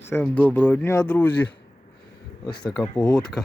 Всім доброго дня, друзі. Ось така погодка,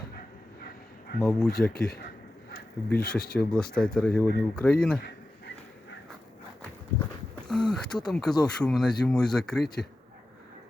мабуть, як і в більшості областей та регіонів України. Хто там казав, що в мене зимою закриті?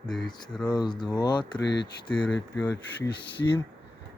Дивіться, раз, два, три, чотири, п'ять, шість, сім.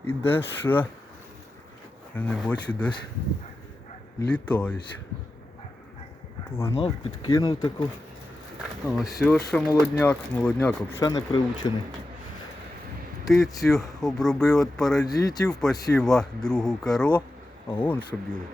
І де ще? Я не бачу десь літають. Погнав, підкинув таку. Ось ще молодняк, молодняк взагалі не приучений. Птицю обробив від паразитів, спасибо другу каро. А вон що білий.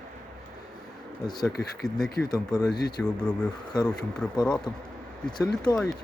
Від всяких шкідників, там паразитів обробив хорошим препаратом. І це літають.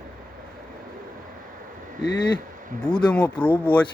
І будемо пробувати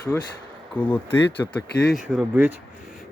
щось колотить, отакий робить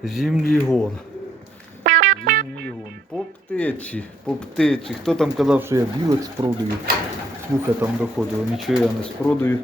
зимній гон. Птичі, по птичі. Хто там казав, що я білих спродаю? Слухай там доходило, нічого я не спродаю.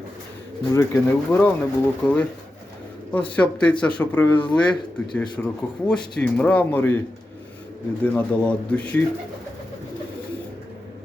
Мужики не вбирав, не було коли. Ось ця птиця, що привезли, тут є широкохвості, і мрамор, і людина дала від душі.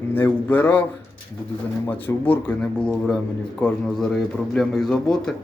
Не вбирав, буду займатися уборкою, не було времени. В кожного зараз є проблеми і заботи.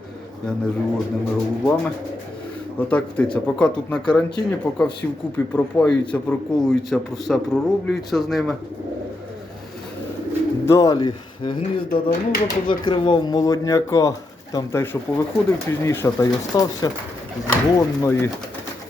Я не живу одними голубами. Отак птиця. Поки тут на карантині, поки всі вкупі пропаюються, проколуються, про все пророблюється з ними. Далі. Гнізда давно вже позакривав молодняка. Там той, що повиходив пізніше, та й остався з гонної.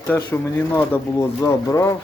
Те, що мені треба було, забрав.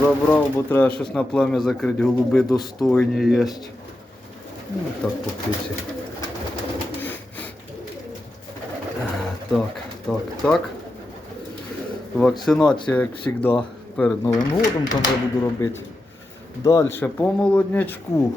Забрав, бо треба щось на плем'я закрити, голуби достойні є. Ну, так по птиці. Так, так, так. Вакцинація, як завжди, перед Новим годом там я буду робити. Далі по молоднячку.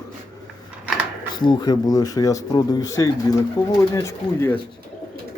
Слухи були, що я спродаю всіх білих. По молоднячку є.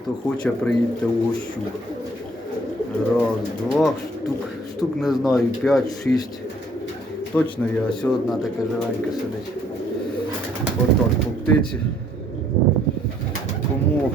Хто хоче, приїдьте у гощу. Раз, два, штук, штук не знаю, п'ять, шість. Точно є, ось одна така живенька сидить. Отак по птиці. Кому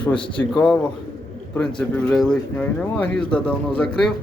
щось цікаво. В принципі, вже і лишнього і нема, гнізда давно закрив.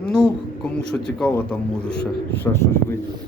Ну, кому що цікаво, там можу ще, ще щось виділити.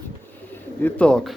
І так,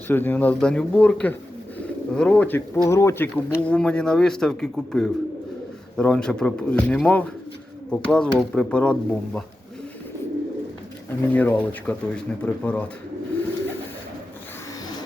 сьогодні у нас день уборки. Гротик, по гротику був у мене на виставці купив. Раніше знімав, показував препарат бомба. Мінералочка, тобто не препарат.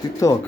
І так,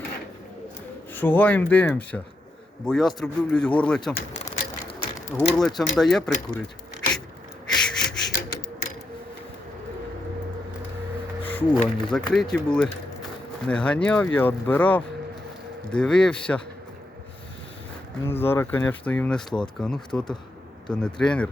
шугаємо, дивимося. Бо яструб люблять горлицям. Горлицям дає прикурити. Шугані закриті були. Не ганяв, я відбирав, дивився. Ну, зараз, звісно, їм не сладко. Ну хто то, то не тренер.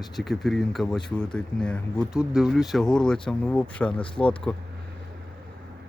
Ось тільки пір'їнка бачу летить. Не. Бо тут дивлюся горлицям, ну взагалі не сладко.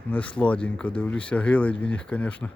Не сладенько. Дивлюся, гилить він їх, звісно,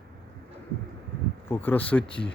по красоті.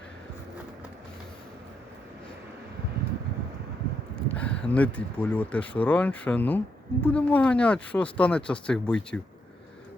Не ті польоти, що раніше, ну, будемо ганяти, що станеться з цих бойців.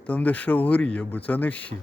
Там де ще вгорі бо це не всі.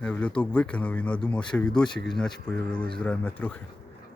Я в льоток викинув і надумався відосик зняти, появилось время трохи.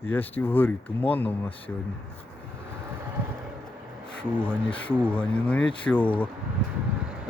Я ж ті вгорі, туманно в нас сьогодні. Шугані, шугані, ну нічого.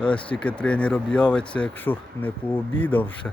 Ось тільки тренер об'явиться, якщо не пообідавши,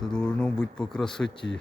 то должно бути по красоті.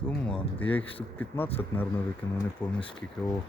Туман. Я їх штук 15, мабуть, викинув, не пам'ятаю скільки. О,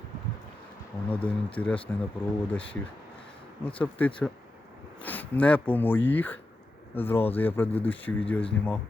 воно один інтересний на проводачів. Ну це птиця не по моїх. Зразу я предведучі відео знімав.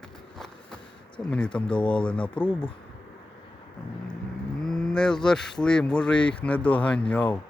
Це мені там давали на пробу. Не зайшли, може я їх не доганяв.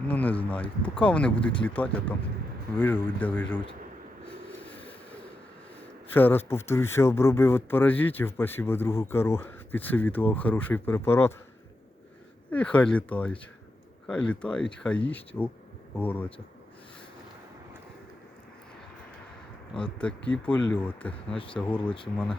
Ну не знаю. Поки вони будуть літати, а там виживуть, де виживуть. Ще раз повторюся, обробив від паразитів, спасибо другу кару, підсовітував хороший препарат. І хай літають. Хай літають, хай їсть. О, горлиця. От такі польоти. Значить, це горлиць у мене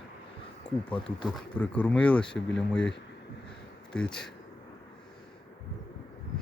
купа тут прикормилася біля моєї птиці.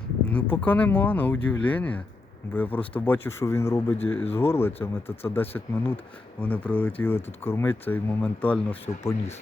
Ну поки нема, на удивлення. Бо я просто бачу, що він робить з горлицями, то це 10 минут вони прилетіли тут кормитися і моментально все поніс.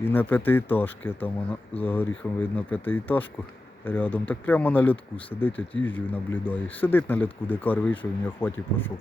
І на п'ятиэтажки, там воно за горіхом видно п'ятиэтажку. рядом. Так прямо на льотку сидить, от їжджу і. Сидить на льотку, дикар вийшов, в охоті пішов.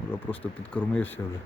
Може просто підкормився вже.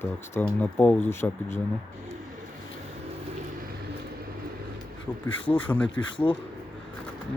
Так, ставимо на паузу, ще піджену. Що пішло, що не пішло.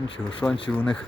Нічого, шансів у них.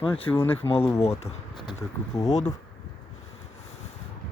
Шансів у них маловато. На таку погоду.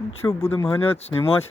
Нічого, будемо ганяти, знімати.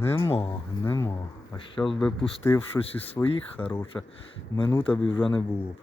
Нема, нема. А щас би пустив щось із своїх хороше, минута б вже не було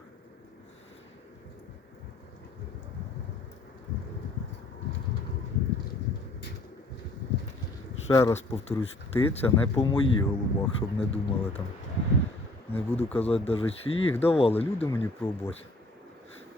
Ще раз повторюсь, птиця не по моїх голубах, щоб не думали там. Не буду казати навіть чи їх давали люди мені пробувати.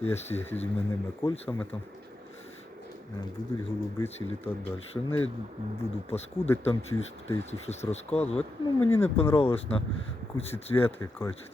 Якщо з іменними кольцями там. е, Будуть голубиці літати далі. Не буду паскудити там чиюсь птицю, щось розказувати. Ну мені не понравилось на куці цвіти, кажуть.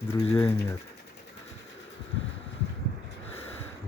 Друзей нет.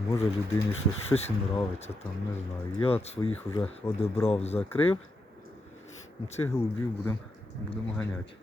Може людині щось, щось і нравиться там, не знаю. Я своїх вже одібрав, закрив. Ну, Цих голубів будемо будем ганяти.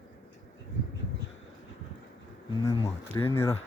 Нема тренера.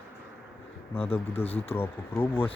Надо буде з утра попробувати.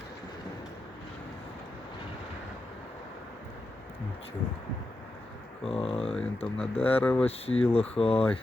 Нічого. Хай він там на дерево сіло, хай.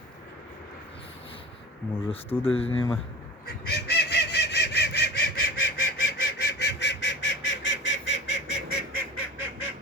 Може студи зніме.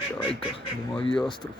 Чайка, думав яструб.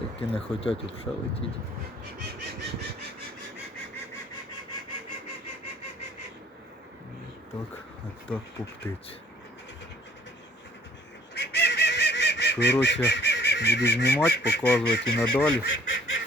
Які не хочуть взагалі летіти. Так, от так по птиці. Коротше, буду знімати, показувати і надалі,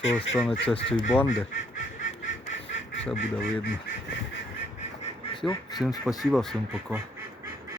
що останеться з цієї банди. Все буде видно. Все, всім спасибо, всім пока.